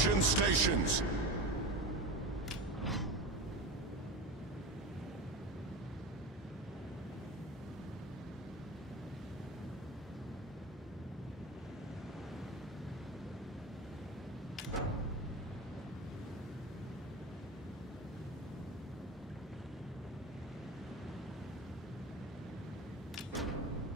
Extraction stations.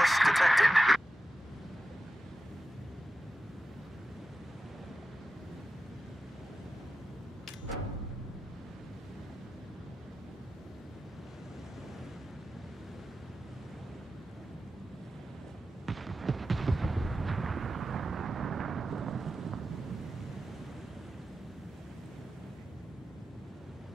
Force detected.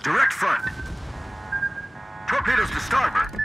Direct front. Torpedoes to starboard.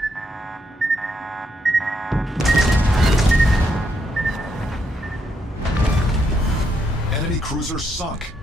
Enemy cruiser sunk.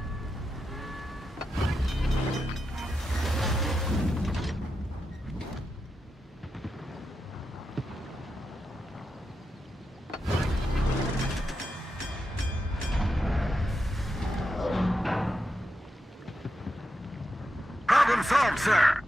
Solved, sir.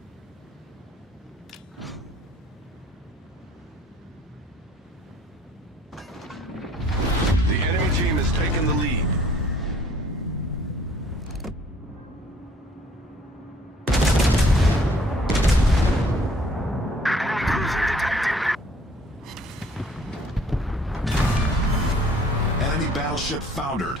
Battleship foundered.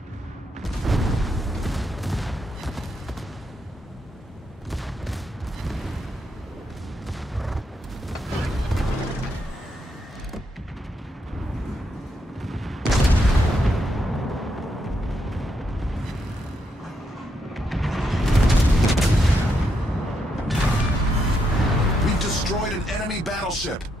Enemy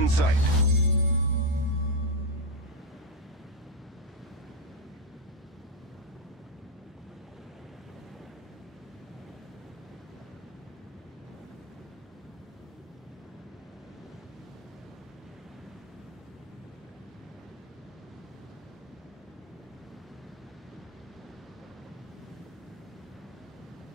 in sight.